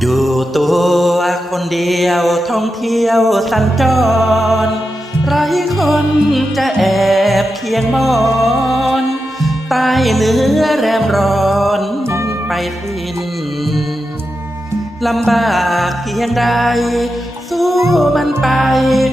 อยู่ตัวคนเดียวท่องเที่ยวสัญจรไรคนจะแอบเคียงมอนใต้เนื้อแรมร้อนไปสิ้นลำบากเพียงใด สู้มันไป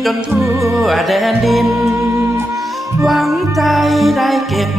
จนทั่วแดนดิน หวังใจได้เก็บ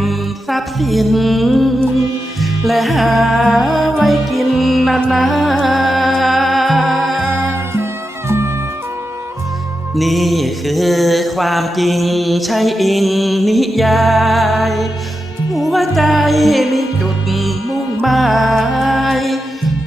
ทรัพย์สิน และหาไว้กินนาน นี่คือความจริงใช่อิงนิยาย หัวใจมีจุดมุ่งหมาย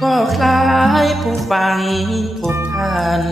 ก็คล้ายผู้ฟังทุกท่าน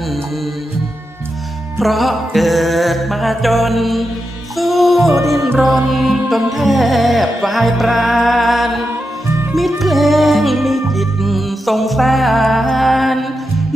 เพราะเกิดมาจน สู้ดิ้นรนจนแทบวายปราณมิตรเพลงมีจิตสงสาร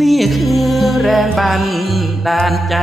นี่คือแรงบัน ดาลใจ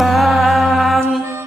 บาง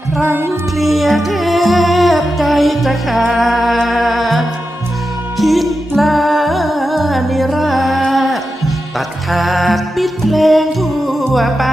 ครั้งเคลียแทบใจจะขาด คิดลานิราตัดขาดปิดเพลงทั่วไป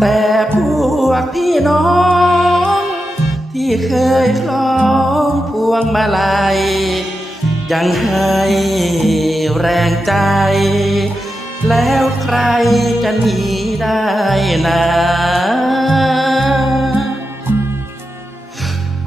แต่พวกพี่น้อง ที่เคยคล้องพวงมาลัย ยังให้แรงใจ แล้วใครจะหนีได้นะ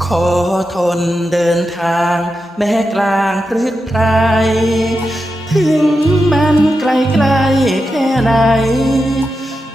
ขอทนเดินทาง แม้กลางพฤกไพรถึงมันไกลไกลแค่ไหน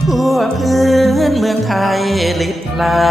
ทั่วพื้นเมืองไทยลิบลา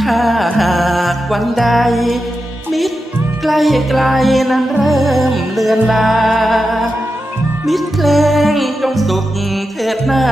ถ้าหากวันใด กลไกลนั้นเริ่มเลือนลา มิตรเพลงจงสุขเถิดหน้า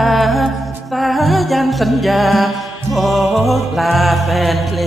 สายันสัญญาขอลาแฟนเพล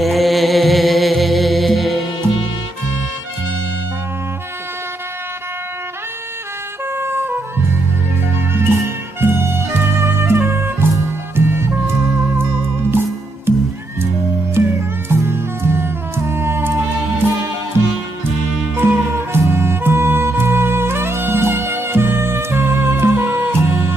ง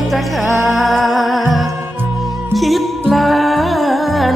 บใจะขาคิดลา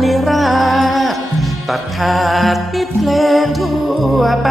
นิรา ตัดขาดปิดเพลงทั่วไป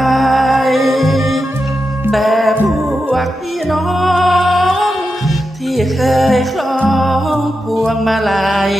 แต่พวกพี่น้อง ที่เคยคล้องพวงมาลัย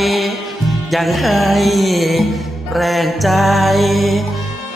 ยังให้แรงใจ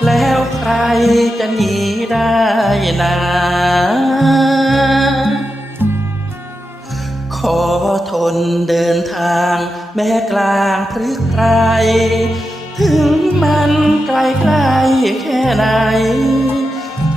แล้วใครจะหนีได้นะ ทนเดินทาง แม้กลางพฤกไพรถึงมันไกลไกลแค่ไหน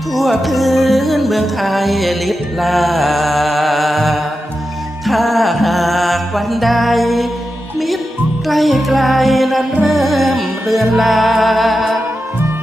ทั่วพื้นเมืองไทยลิบลา ถ้าหากวันใด มิตรไกลไกลนั้นเริ่มเรือนลา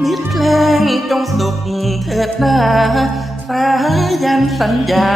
มิตรเพลงจงสุขเถิดหน้าสายันสัญญา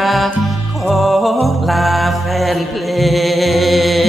อลาแฟนเพลง